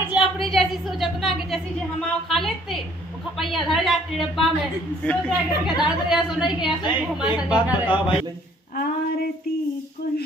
भाई जी अपनी जैसी सोचत ना कि जैसी जी हम आओ खा लेते वो खपैया धर जाती डब्बा में। सोच रहा कि के दाद रे सो नहीं के ऐसे नहीं, को हमारे एक बात। बताओ भाई। आरती कुन।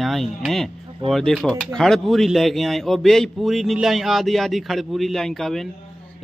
आई हैं और देखो खड़पूरी लेके आई और बेई पूरी नहीं लाई आधी आधी खड़पूरी लाई का बेन।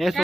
ऐसा।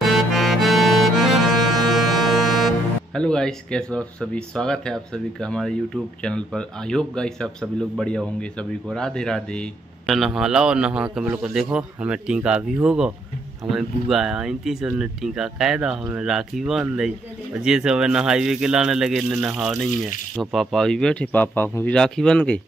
हेलो गाइस कैसे हो आप सभी? स्वागत है आप सभी का हमारे यूट्यूब चैनल पर। आई होप गाइस आप सभी लोग बढ़िया होंगे सभी को राधे राधे नहा लो और नहा के मेरे को देखो हमें टीका भी होगा। हमें बुआ आई थी सो ने टीका कह दा हमें राखी बाँध दी और जैसे हमें नहाईवे के लाने लगे ने नहा नहीं है। तो पापा भी बैठे पापा को भी राखी बन गई।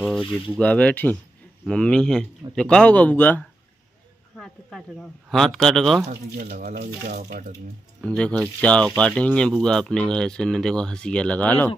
और ये बुआ बैठी मम्मी है। तो कहा होगा बुआ? हाथ काट गो लगा लो जाओ देखो चाव काटे ही। हैं बुआ अपने घर से ने देखो हंसिया लगा लो।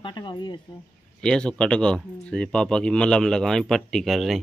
ये सो कट गो तो पापा की मलम लगाई पट्टी कर रहे।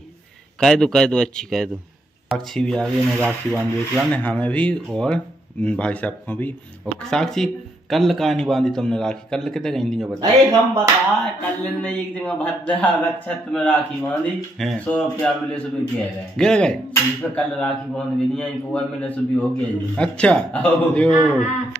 कह दो कह दो, अच्छी कह दो। साक्षी भी आ गई, मैं राखी बाँध हमें भी और भाई साहब को भी। और साक्षी कल का नहीं बांधी तुमने राखी। कल कितने गई थी जो बता अरे हम बता कल ने एक जगह भद्रा रक्षत में राखी बांधी हैं। सौ रुपया मिले सुबह कह रहे गिर गए? इस पे कल राखी बाँध गई नहीं आई को मिले सुबह हो गया जी। अच्छा। आओ। जो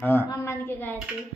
हाँ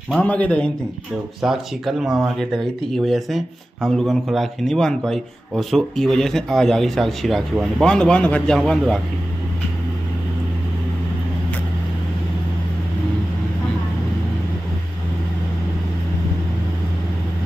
मामा के गई थी। तो साक्षी कल मामा के गई थी ई वजह से हम लोगों को राखी नहीं बाँध पाई। और सो ई वजह से आज आ गई साक्षी राखी बाँध। बाँध बाँध भज्जा बाँध राखी।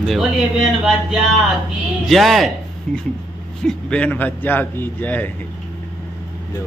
बोलिए बहन भज्जा की जय। बेन भज्जा की जय। लो।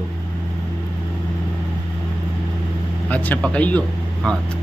अच्छा पकाइयो हाथ।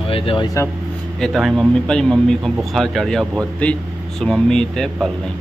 और भाई साहब ये तो हमारी मम्मी पर मम्मी को बुखार चढ़ गया बहुत तेज सो मम्मी ते पल गई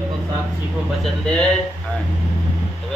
देखो साक्षी को वचन दे। तुम्हें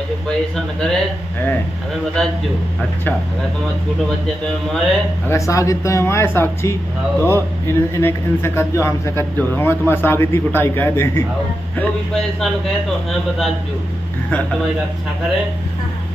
जो परेशान करे है। हमें बता दो अच्छा। अगर तुम्हारे छोटे बच्चे तुम्हें मारे अगर सागित तो हमारे साक्षी हाँ। तो इन इन्हें इनसे कट जो हमसे कट जो हमें तुम्हारा सागित ही कुटाई कह दे। जो भी परेशान करे तो हमें बता दो तुम्हारी रक्षा करे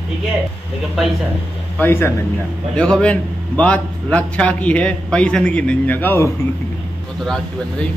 ठीक है? लेकिन पैसा नहीं पैसा नहीं है। देखो बहन बात रक्षा की है पैसन की नहीं है कहो। वो तो राखी बन गई।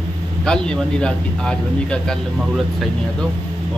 कल नहीं बनी राखी आज बनी का कल मुहूर्त सही नहीं है तो।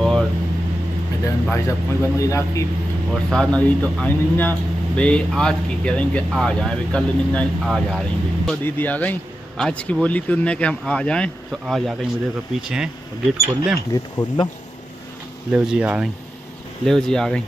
और इधर भाई साहब को भी बन गई राखी। और साथ नदी तो आई नहीं ना। बे आज की कह रहे हैं कि आ जाए। कल नहीं आई आज आ रही हैं तो दीदी आ गई। आज की बोली थी उनने कि हम आ जाएँ। तो आज आ गई। मुझे तो पीछे हैं। और गेट खोल लें। गेट खोल लो। ले जी आ गई। ले जी आ गई।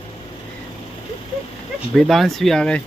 वेदांश भी आ गए।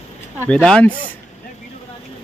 वेदांश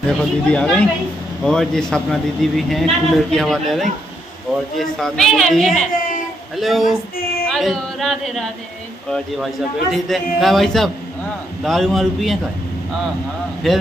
देखो दीदी आ गई। और ये सपना दीदी भी हैं। कूलर की हवा ले रही। और ये में दीदी। Hello hello Radhe Radhe. और जी भाई साहब बैठे थे। क्या भाई साहब? दारू मारू पिए का फिर?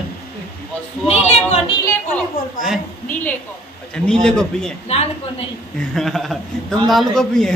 नीले को नीले को। हैं? नीले को। अच्छा नीले को पिए। लाल को नहीं। तुम लाल को पिए?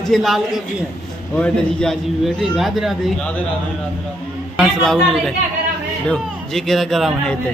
जी लाल को पिए। और तो जीजा जी भी बैठे। राधे राधे। राधे राधे राधे राधे। बाबू मिल गए लो जी केरा गरम है ते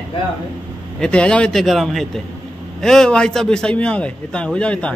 इतने आ जाओ इतने गरम है ते ए भाई साहब सही में आ गए। इतना हो जाओ इतना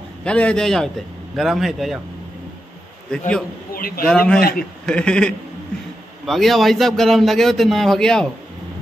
जाम दे दो जाओ चले इतने गरम है आ जाओ। देखियो गरम है। भागिया भाई साहब गरम लगे हो तो ना भागिया हो।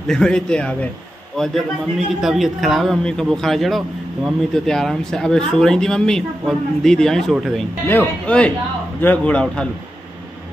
देखो इतने आ गए। और देखो मम्मी की तबीयत खराब है मम्मी को बुखार चढ़ो तो मम्मी तो आराम से। अबे सो रही थी मम्मी और दीदी आई सो उठ गई। ले ओए जो है घोड़ा उठा लो।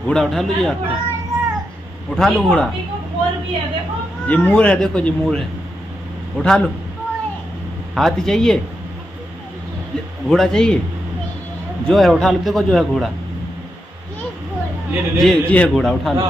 घोड़ा उठा लो ये आपको उठा लो घोड़ा। ये मोर है देखो। ये मोर है उठा लो। हाथी चाहिए। घोड़ा चाहिए? जो है उठा लो देखो जो है घोड़ा। जी जी है घोड़ा उठा लो।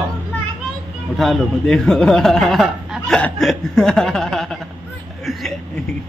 उठा लो देखो।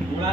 मुझे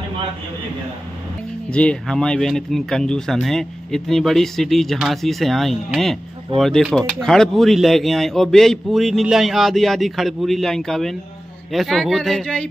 कह जी हमारी बहन इतनी कंजूसन है इतनी बड़ी सिटी झांसी से आई हैं और देखो खड़पूरी लेके आई और बेई पूरी नहीं लाई आधी आधी खड़पूरी लाई का बहन। ऐसा होते ही।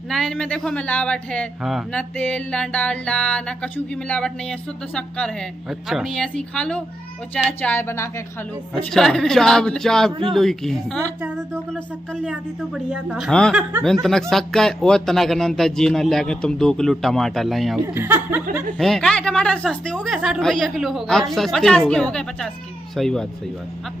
ना इनमें देखो मिलावट है हाँ। न तेल न डालडा न कछू की मिलावट नहीं है शुद्ध शक्कर है। अच्छा। अपनी ऐसी खा लो और चाहे चाय बना के खा लो। अच्छा चाय चाय पी लो ही की। चाहे दो किलो शक्कर ले आती तो बढ़िया था। हाँ मैंने तनक सक्का है और तनक अनंता जी न लेके तुम दो किलो टमाटर लाई आती हैं? क्या टमाटर सस्ते हो गए? साठ रुपया किलो हो गए। पचास के हो गए। पचास के। सही बात सही बात। अब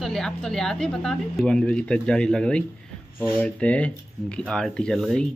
तो ले अब तो ले आते बता दे। बंद की तैयारी लग रही और ते उनकी आरती चल गई।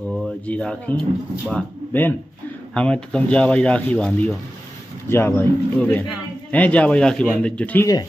और जी राखी, वाह, बहन, हमें तो तुम जा भाई राखी बांधी हो जा भाई हो गए हैं जा भाई राखी बाँध जो ठीक है?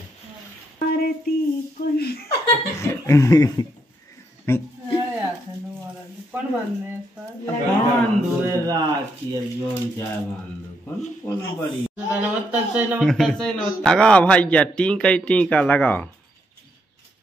लगाओ भाई क्या टीका ही टीका लगाओ।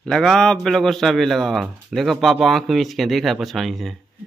लगाओ, बिल्कुल सभी लगाओ। देखो पापा आँख मीच के देखा है पछाई से।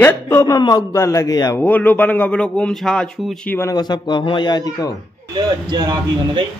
ये तो मैं मौका लगे यार। वो लो बन गो लोग ओम छा छू छी बन गो सब हो या जी को ले अच्छा राखी बन गई। अब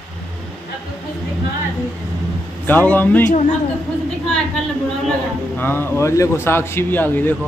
तो खुश दिखा है। गाँव गाँव में अब तो खुश दिखा कल बुरा लगा। हाँ और देखो साक्षी भी आ गई देखो।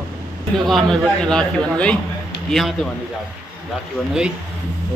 हमें बैठे राखी बन गई। यहाँ तो बनी राखी राखी बन गई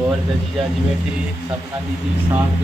और जीजा जी बैठे सपना दीदी साथ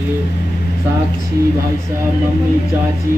साक्षी भाई साहब मम्मी चाची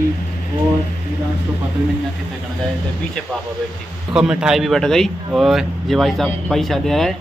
और फ्रीलांस तो पता नहीं ना कितने करना जाए तो पीछे पापा बैठी। देखो मिठाई भी बैठ गई और ये भाई साहब पैसा दे रहा है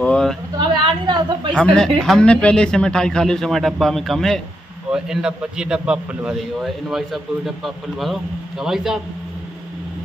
और तो अब आ नहीं रहा तो हमने हमने पहले से मिठाई खा ली उस समय डब्बा में कम है और इन डब्बा जी डब्बा फुल भरे और इन भाई साहब को भी डब्बा फुल भरो। क्या भाई साहब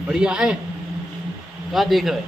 बढ़िया है? क्या देख रहे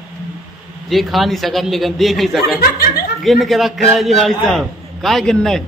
ये खा नहीं सकत लेकिन देख ही सकत। गिन के रख रहा है जी भाई साहब। काय गिनना है?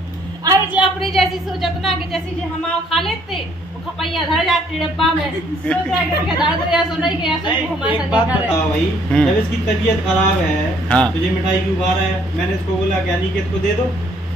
अरे जे अपनी जैसी सोचत ना कि जैसी जे हम आओ खा लेते वो खपैया धर जाते डब्बा में। सोच रहा है कि धर दे ऐसा नहीं कि ऐसा घुमा एक बात बताओ भाई हम्म। जब इसकी तबीयत खराब है हाँ। तुझे मिठाई क्यों खा रहा है मैंने इसको बोला कि अनिकेत को दे दो।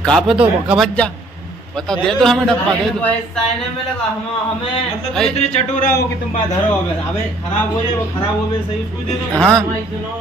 कहा पे तो कबज जा? बता दे दो हमें डब्बा दे दो। में लगा हम हमें मतलब तुम इतने चटोरा हो कि तुम बात धरो अबे अबे खराब हो जाए वो खराब हो गए सही उसको दे दो। हाँ। हमारी सुनो।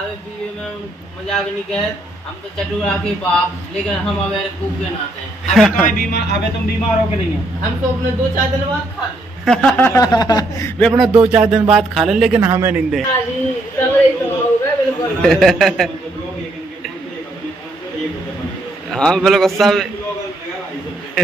अबे बीवी में मज़ाक नहीं कहे हम तो चटुरा के बाप लेकिन हम अबे कुक के नाते हैं। अबे बीमार अबे तुम बीमार हो के नहीं? है हम तो अपने दो चार दिन बाद खा ले। वे अपना दो चार दिन बाद खा लें लेकिन हमें नहीं दे। हाँ सब तो बिल्कुल। हाँ सब देखो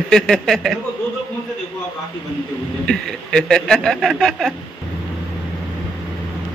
दो दो फ़ोन से देखो आप राखी बनते हुए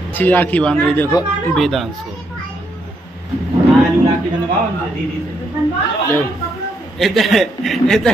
अच्छी राखी बाँध रही देखो वेदांश को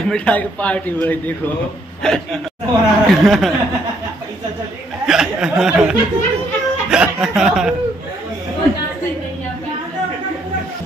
मिठाई की पार्टी हो रही देखो।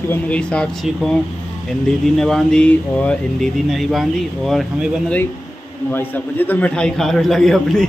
है बन गई साक्षी को इन दीदी ने बांधी और इन दीदी ने ही बांधी और हमें बन गई भाई साहब मुझे तो मिठाई खाने लगी अपनी।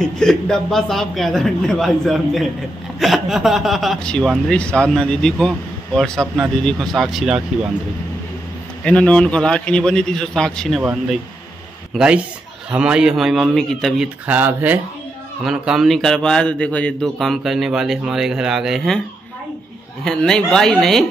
डब्बा साफ़ कह रहा है भाई साहब ने। साक्षी बाँध रही साधना दीदी को और सपना दीदी को साक्षी राखी बाँध रही। इन्होंने उनको राखी नहीं बंधी थी तो साक्षी ने बाँध रही। गाइस हमारी हमारी मम्मी की तबीयत खराब है। हमने काम नहीं कर पाया तो देखो ये दो काम करने वाले हमारे घर आ गए हैं। नहीं भाई नहीं।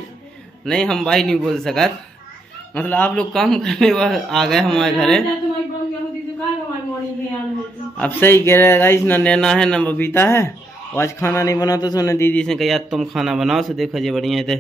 नहीं हम भाई नहीं बोल सकत। मतलब आप लोग काम करने वाले आ गए हमारे घर। तो अब सही कह रहे गाइस न नैना है न बबीता है। और आज खाना नहीं बना तो सोने दीदी से कहा तुम खाना बनाओ तो देखो ये बढ़िया थे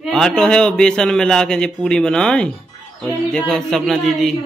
आटो है वो बेसन में ला के ये पूरी बनाए। और देखो सपना दीदी। है।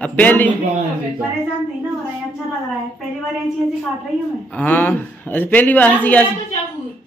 अब पहली परेशान नहीं ना हो है अच्छा लग रहा है। पहली बार ऐसी ऐसी काट रही हूँ मैं। हाँ अच्छा पहली बार हँसी आ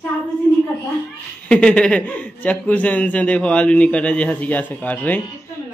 चाकू चाकू से नहीं कट। रहा चक्कू से इनसे देखो आलू नहीं कटा जी हंसिया से काट रहे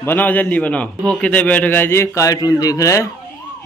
बनाओ जल्दी बनाओ। वो कितने बैठ गए जी कार्टून देख रहे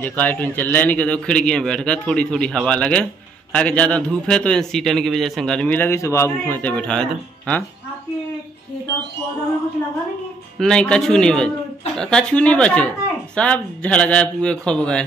ये कार्टून चल रहा है नहीं कि देखो खिड़की में बैठ कर थोड़ी थोड़ी हवा लगे। ताकि ज़्यादा धूप है तो इन सीटन की वजह से गर्मी लगी सो बाबू को इतने बैठाए तो। हाँ? आपके खेतों पौधों में कुछ लगा नहीं? है नहीं कछू नहीं बच कछू नहीं बचो। सब झड़ गए पूरे खब गए।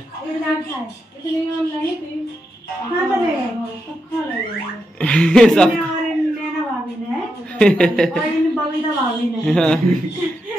सब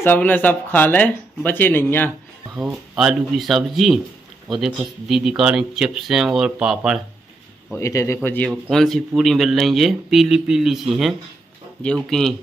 और ने और सब खा ले, बचे नहीं हैं। आलू की सब्ज़ी, और देखो दीदी का चिप्स हैं और पापड़। और इतने देखो ये कौन सी पूरी मिल रही ये पीली पीली सी हैं। जो कि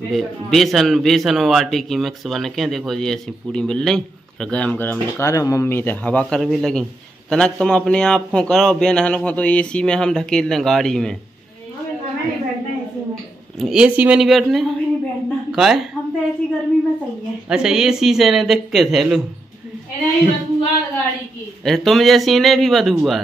बेसन बेसन और आटे की मिक्स बन के देखो ये ऐसी पूरी मिल रही। फिर गरम गरम निकाल रहे मम्मी तो हवा कर भी लगी। तनक तुम अपने आप को करो, बेनहन को तो एसी में हम ढकेल दें गाड़ी में हमें नहीं बैठना है ऐसे में एसी में नहीं बैठने? हमें नहीं बैठना। काय हम तो ऐसी गर्मी में सही है। अच्छा एसी से ने देख के थे लो। गाड़ी की। तुम जैसी ने भी बधुआ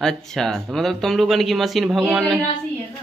अच्छा तो मतलब तुम लोगन की मशीन भगवान ने है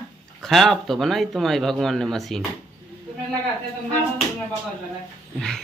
खराब तो बनाई तुम्हारी भगवान ने मशीन। तुम्हें लगाते तो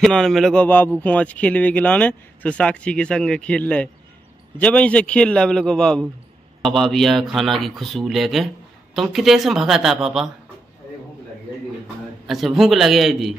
लगा मेरे को बाबू को आज खेलवे के लाने तो साक्षी के संग खेल रहे जब ही से खेल रहा मेरे को बाबू। पापा भी खाना की खुशबू लेके। तुम कितने से भगा था पापा? अच्छा भूख लगे आई थी।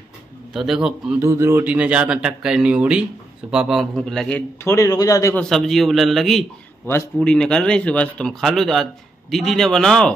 तो देखो दूध रोटी ने ज़्यादा टक्कर नहीं उड़ी तो पापा को भूख लगे। थोड़ी रुक जाओ देखो सब्ज़ी उबलन लगी बस पूरी ने कर रही सो बस तुम खा लो आज दीदी ने बनाओ।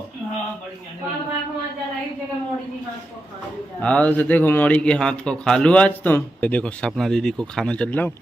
आओ तो देखो मोड़ी के हाथ को खा लो आज तुम। तो देखो सपना दीदी को खाना चल रहा हूँ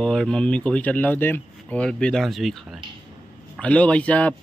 और मम्मी को भी चल रहा हूँ दे और वेदांश भी खा रहा है। हेलो भाई साहब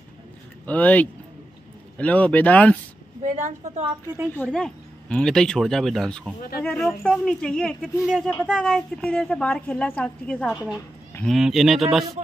ओए हेलो वेदांश। वेदांत को तो आपके कहीं छोड़ जाए? इतना ही छोड़ जा वेदांश को। मुझे रोक टोक नहीं चाहिए। कितनी देर से पता है कितनी देर से बाहर खेल रहा साक्षी के साथ में? हम्म, इन्हें तो बस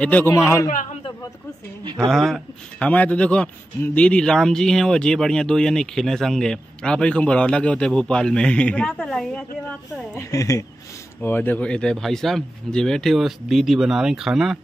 ये देखो माहौल। हम तो बहुत खुश हैं। हाँ हाँ। हमारे तो देखो दीदी राम जी हैं और जे बढ़िया दो यानी खेलने संगे आप ही को बुरा लगे होते भोपाल में। तो तो है। और देखो इतने भाई साहब जे बैठे और दीदी बना रहे हैं खाना।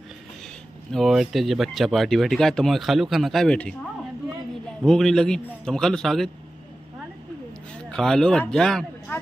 और इतने जे बच्चा पार्टी बैठी। का तुम खा लो खाना का बैठी? भूख नहीं लगी। तुम खा लो सागित। खा लो बच्चा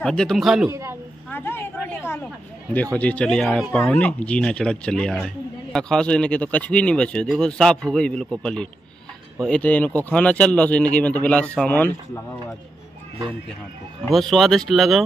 बच्चा तुम खा लो आ जाओ एक रोटी खा लो देखो जी चले आ रहे पाँव ने जीना चढ़त चले आ रहे। खास इनके तो कछु ही नहीं बचे। देखो साफ़ हो गई बिल्कुल प्लेट। और इतने इनको खाना चल रहा सो इनके में तो बिला सामान। बहुत स्वादिष्ट लगा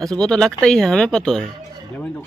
अच्छा वो तो लगता ही है हमें पता है। तो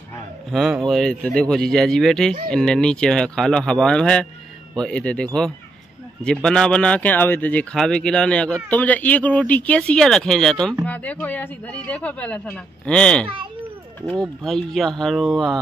हाँ। और तो देखो जीजा जी बैठे। इनने नीचे है खा लो हवा में है। और इतने देखो जे बना बना के आवे तो जे खावे खिलाने अगर तुम जा एक रोटी कैसी या रखे जा तुम? देखो ऐसी धरी देखो पहले था ना। हैं? ओ भैया हरवा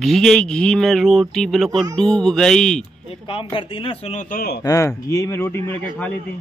घी गई घी में रोटी बिल्कुल डूब गई। एक काम करती ना सुनो तो। हाँ। घी में रोटी मिल के खा लेती।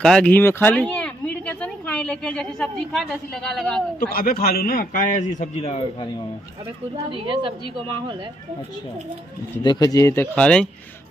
का घी में खा ली? मीट के तो नहीं खाए लेके जैसी सब्ज़ी खा जैसी लगा लगा तो अबे खा लो ना काय ऐसी सब्ज़ी लगा के खा रही हूँ? अबे कुरकुरी है सब्ज़ी को माहौल है। अच्छा। तो देखो जी तो खा रहे हैं।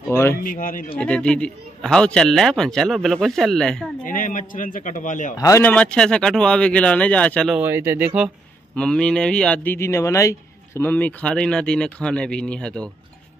और मम्मी खा रही तो। दीदी हाँ चल रहा है अपन? चलो बिल्कुल चल रहा है। इन्हें मच्छरन से कटवा ले आओ। हाँ ना मच्छर से कटवावे खिलाने जा चलो तो देखो। मम्मी ने भी आज दीदी ने बनाई तो मम्मी खा रही ना दी ने खाने भी नहीं है तो।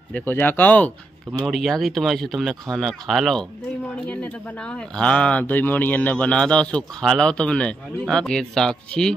देखो जा कहो तो मोड़ी आ गई तुम्हारी से तुमने खाना खा लो ने तो बनाओ है। हाँ दो मोड़ियन ने बना दो सो खा लो तुमने। हाँ, ये साक्षी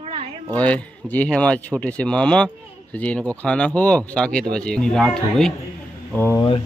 और ये है हमारे छोटे से मामा तो जी इनको खाना हो साकेत बचे रात हो गई और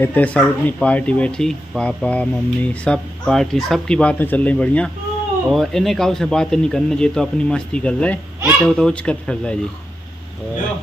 इतने सब इतनी पार्टी बैठी पापा मम्मी सब पार्टी सबकी बातें चल रही बढ़िया। और इन्हें काउ से बातें नहीं करने जी तो अपनी मस्ती कर रहे इतने वो तो उचकत फिर रहे जी।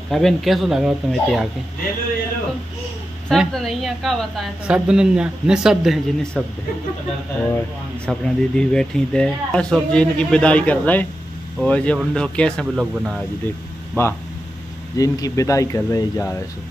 कबिन कैसा लगा तुम्हें इतने आके? ले लो शब्द नहीं है क्या बताए तो शब्द नहीं निशब्द है जी निशब्द है। और सपना दीदी भी बैठी थे सब जी इनकी विदाई कर रहे और जब देखो कैसे भी लोग बनाया जी देखो। वाह। जी इनकी विदाई कर रहे जा रहे सो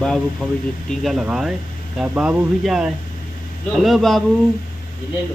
बाबू को भी टीका लगाए है कहा बाबू भी जाए। हेलो बाबू। ले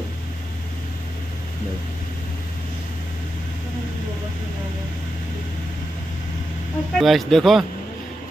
देखो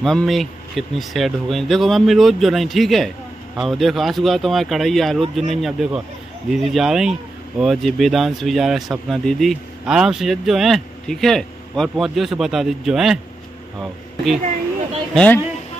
मम्मी कितनी सैड हो गई। देखो मम्मी रोज जो नहीं ठीक है? हाँ देखो आँसू आ तुम्हारे कढ़ाई आ रोज जो नहीं अब देखो दीदी जा रही और जी वेदांश भी जा रहा है सपना दीदी। आराम से जज जो है ठीक है? और पहुँच जाओ से बता दीजिए हैं हाँ। हैं।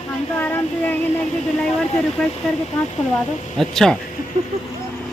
हम तो आराम से जाएँगे नेक्स्ट ड्राइवर से रिक्वेस्ट करके कांच खुलवा दो? अच्छा।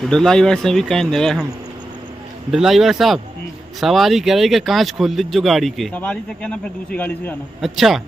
तो ड्राइवर से भी कहीं दे रहे हम। ड्राइवर साहब सवारी कह रही कि कांच खोल दीजिए गाड़ी के। सवारी से कहना फिर दूसरी गाड़ी से जाना। अच्छा।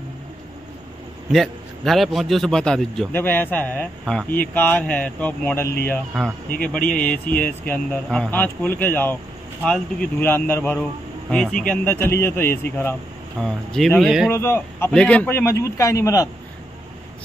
घर पहुँच जाओ से बता दीजिए। देखो ऐसा है हाँ। कि ये कार है टॉप मॉडल लिया। हाँ। ठीक है बढ़िया एसी है इसके अंदर। हाँ, कांच खोल के जाओ फालतू की धूरा अंदर भरो। हाँ, एसी हाँ। के अंदर चली जाए तो एसी खराब। हाँ ये भी है। थोड़ा सा अपने लेकिन- आप को ये मज़बूत का नहीं बना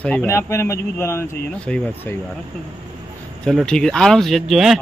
सही अपने बात। आप को मज़बूत बनाना चाहिए ना। सही बात सही बात। तो- चलो ठीक है आराम से जो है।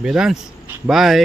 वेदांश बाय।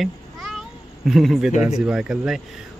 वेदांश भी बाय कर रहे।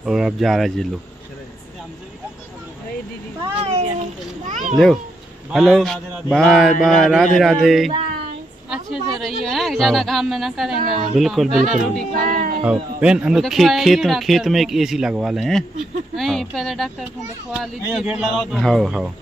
और अब जा रहा है जी लोग। लो। Hello bye bye Radhe Radhe अच्छे से रहिए हैं? ज़्यादा काम में ना करेंगे। बिल्कुल बिल्कुल। हाँ। बहन अंदर खे, खेत में खेत में एक एसी लगवा ले हैं? नहीं पहले डॉक्टर को दिखवा लीजिए। गेट लगाओ तो। हाँ हाँ।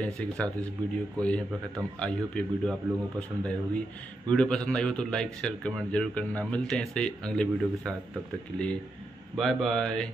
ऐसे के साथ इस वीडियो को यहीं पर ख़त्म। आई होप ये वीडियो आप लोगों को पसंद आई होगी। वीडियो पसंद आई हो तो लाइक शेयर कमेंट ज़रूर करना। मिलते हैं ऐसे अगले वीडियो के साथ। तब तक के लिए बाय बाय